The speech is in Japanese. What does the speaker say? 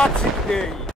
That's it.